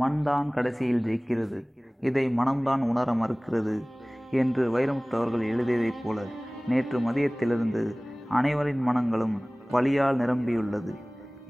மண்தான் கடைசியில் ஜெயிக்கிறது. இதை மனம்தான் உணர மறுக்கிறது என்று வைரமுத்து அவர்கள் எழுதியதைப் போல நேற்று மதியத்திலிருந்து அனைவரின் மனங்களும் வழியால் நிரம்பியுள்ளது.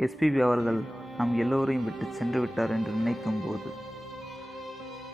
எஸ்பிபி அவர்கள் நம் எல்லோரையும் விட்டு சென்று விட்டார் என்று நினைக்கும் போது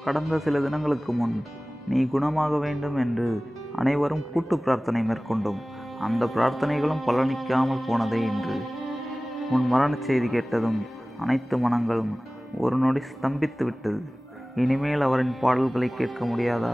கடந்த சில தினங்களுக்கு முன் நீ குணமாக வேண்டும் என்று அனைவரும் கூட்டு பிரார்த்தனை மேற்கொண்டோம். அந்த பிரார்த்தனைகளும் பலனிக்காமல் போனதே என்று உன் மரணச் செய்தி கேட்டதும் அனைத்து மனங்களும் ஒரு நொடி ஸ்தம்பித்து விட்டது. இனிமேல் அவரின் பாடல்களை கேட்க முடியாதா?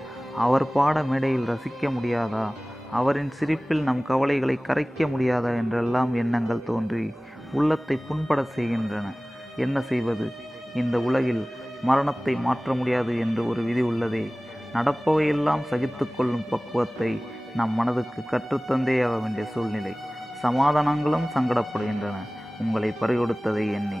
அவர் பாட மேடையில் ரசிக்க முடியாதா? அவரின் சிரிப்பில் நம் கவலைகளை கரைக்க முடியாதா? என்றெல்லாம் எண்ணங்கள் தோன்றி உள்ளத்தை புண்பட செய்கின்றன. என்ன செய்வது? இந்த உலகில் மரணத்தை மாற்ற முடியாது என்று ஒரு விதி உள்ளதே. நடப்பவையெல்லாம் சகித்து கொள்ளும் பக்குவத்தை நம் மனதுக்கு கற்றுத்தந்தேயாக வேண்டிய சூழ்நிலை. சமாதானங்களும் சங்கடப்படுகின்றன. உங்களை பறிகொடுத்ததை எண்ணி.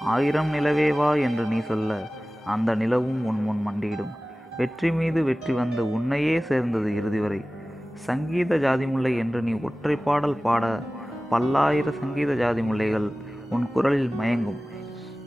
ஆயிரம் நிலவே வா என்று நீ சொல்ல அந்த நிலவும் உன் முன் மண்டியிடும். வெற்றி மீது வெற்றி வந்து உன்னையே சேர்ந்தது இறுதி வரை. சங்கீத ஜாதிமுல்லை என்று நீ ஒற்றை பாடல் பாட பல்லாயிர சங்கீத ஜாதிமுல்லைகள் உன் குரலில் மயங்கும்.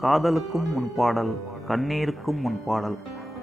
காதலுக்கும் உன் பாடல் கண்ணீருக்கும் உன் பாடல்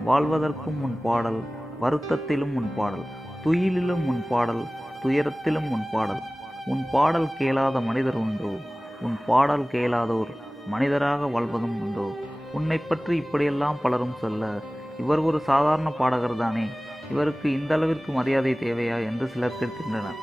வாழ்வதற்கும் உன் பாடல் வருத்தத்திலும் உன் பாடல் துயிலிலும் உன் பாடல் துயரத்திலும் உன் பாடல். உன் பாடல் கேளாத மனிதர் உண்டோ. உன் பாடல் கேளாதோர் மனிதராக வாழ்வதும் உண்டோ? உன்னை பற்றி இப்படியெல்லாம் பலரும் சொல்ல இவர் ஒரு சாதாரண பாடகர் தானே? இவருக்கு இந்த அளவிற்கு மரியாதை தேவையா? என்று சிலர் கேட்கின்றனர்.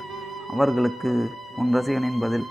அவர்களுக்கு உன் ரசிகனின் பதில்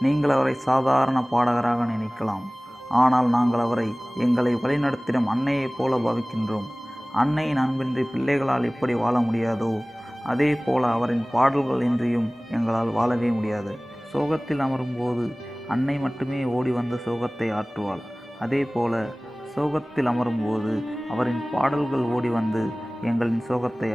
நீங்கள் அவரை சாதாரண பாடகராக நினைக்கலாம். ஆனால் நாங்கள் அவரை எங்களை வழிநடத்திடும் அன்னையைப் போல பாவிக்கின்றோம். அன்னையின் அன்பின்றி பிள்ளைகளால் எப்படி வாழ முடியாதோ அதே போல அவரின் பாடல்கள் இன்றியும் எங்களால் வாழவே முடியாது. சோகத்தில் அமரும்போது அன்னை மட்டுமே ஓடி வந்து சோகத்தை ஆற்றுவாள். அதே போல சோகத்தில் அமரும்போது அவரின் பாடல்கள் ஓடி வந்து எங்களின் சோகத்தை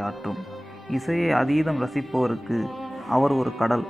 ஆற்றும். இசையை அதீதம் ரசிப்பவருக்கு அவர் ஒரு கடல்.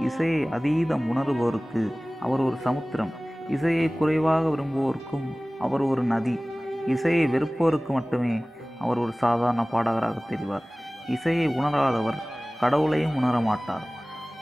இசையை அதீதம் உணர்பவருக்கு அவர் ஒரு சமுத்திரம். இசையை குறைவாக விரும்புவோருக்கும் அவர் ஒரு நதி. இசையை வெறுப்போருக்கு மட்டுமே அவர் ஒரு சாதாரண பாடகராக தெரிவார். இசையை உணராதவர் கடவுளையும் உணரமாட்டார்.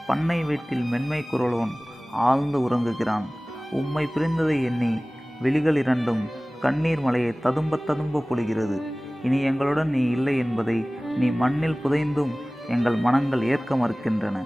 பண்ணை வீட்டில் மென்மை குரலோன் ஆழ்ந்து உறங்குகிறான். உம்மை பிரிந்ததை எண்ணி விழிகள் இரண்டும் கண்ணீர் மலையை ததும்ப ததும்ப பொழிகிறது. இனி எங்களுடன் நீ இல்லை என்பதை நீ மண்ணில் புதைந்தும் எங்கள் மனங்கள் ஏற்க மறுக்கின்றன.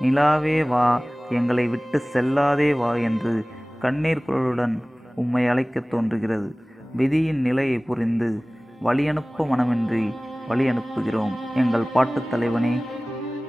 நிலாவே வா எங்களை விட்டு செல்லாதே வா என்று கண்ணீர் குரலுடன் உம்மை அழைக்கத் தோன்றுகிறது. விதியின் நிலையை புரிந்து வழியனுப்ப மனமின்றி வழி அனுப்புகிறோம் எங்கள் பாட்டுத் தலைவனே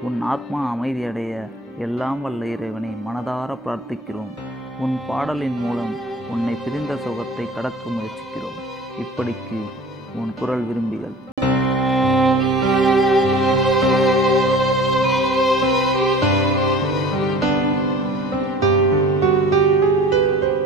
உன் ஆத்மா அமைதியடைய எல்லாம் வல்ல இறைவனை மனதார பிரார்த்திக்கிறோம். உன் பாடலின் மூலம் உன்னை பிரிந்த சுகத்தை கடக்க முயற்சிக்கிறோம். இப்படிக்கு உன் குரல் விரும்பிகள்.